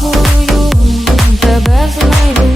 тобою, тебе знайду.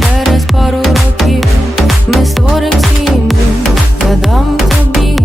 Через пару років ми створимо сім'ю, я дам тобі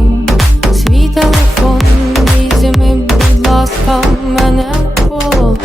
свій телефон, візьми, будь ласка, мене полон.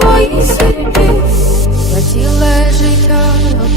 Твої серди ціле життя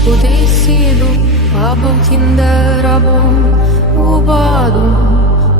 кудись сіду, або в тіндер, або у баду.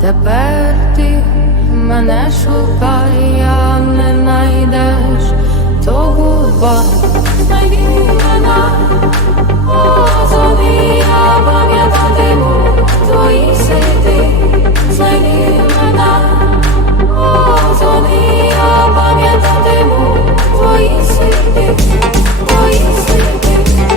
Тепер ти мене шукаєш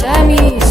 Tell me.